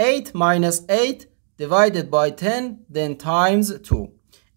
8 minus 8 divided by 10 then times 2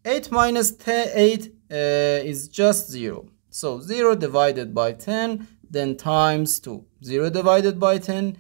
8 minus 10, 8 uh, is just 0 so 0 divided by 10 then times 2 0 divided by 10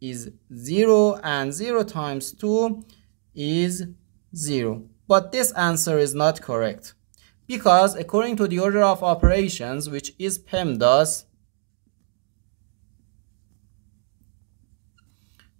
is 0 and 0 times 2 is 0 but this answer is not correct because according to the order of operations which is PEMDAS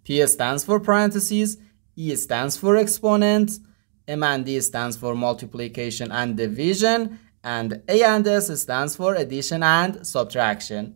P stands for parentheses, E stands for exponents, M and D stands for multiplication and division, and A and S stands for addition and subtraction.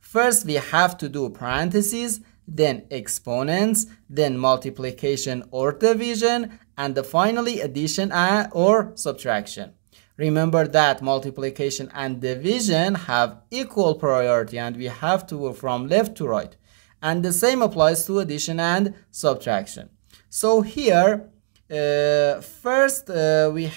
First, we have to do parentheses, then exponents, then multiplication or division, and finally addition or subtraction. Remember that multiplication and division have equal priority and we have to go from left to right and the same applies to addition and subtraction. So here uh, first uh, we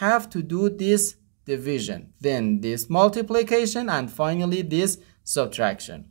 have to do this division then this multiplication and finally this subtraction.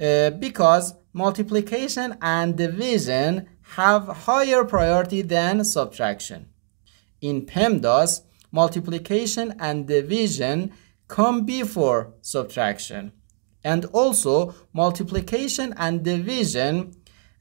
Uh, because multiplication and division have higher priority than subtraction. In PEMDAS multiplication and division come before subtraction and also multiplication and division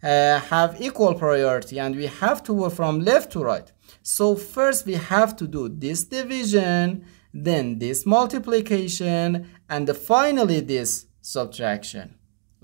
uh, have equal priority and we have to go from left to right. So first we have to do this division then this multiplication and finally this subtraction.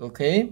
Okay?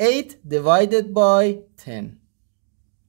Eight divided by ten.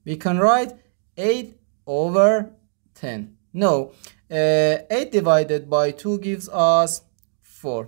We can write eight over 10. No, uh, 8 divided by 2 gives us 4.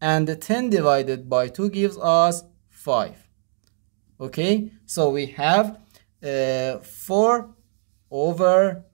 And 10 divided by 2 gives us 5. Okay, so we have uh, 4 over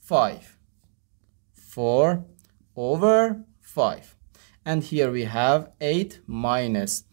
5. 4 over 5. And here we have 8 minus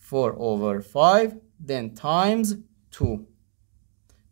4 over 5, then times 2.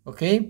Okay,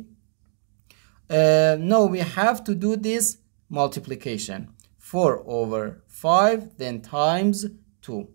uh, no we have to do this multiplication. 4 over 5 then times 2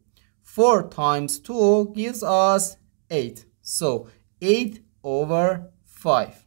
4 times 2 gives us 8 so 8 over 5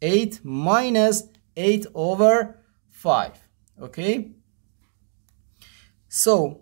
8 minus 8 over 5 okay? So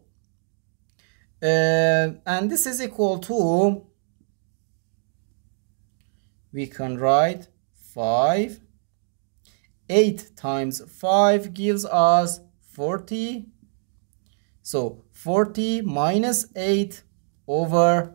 uh, and this is equal to we can write 5 8 times 5 gives us 40 so 40 minus 8 over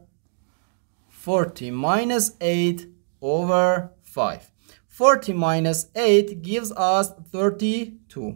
40 minus 8 over 5 40 minus 8 gives us 32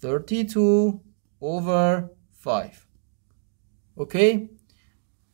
32 over 5 okay?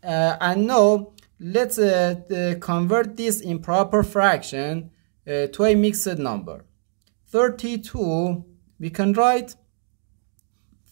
Uh, and now let's uh, uh, convert this improper fraction uh, to a mixed number. 32 we can write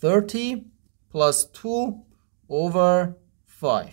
30 plus 2 over 5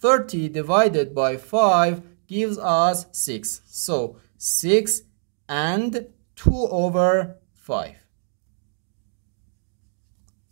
30 divided by 5 gives us 6 so 6 and 2 over 5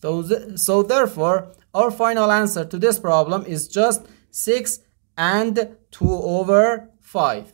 so, so therefore our final answer to this problem is just 6 and 2 over 5.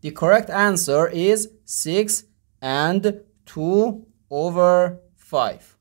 The correct answer is 6 and 2 over 5.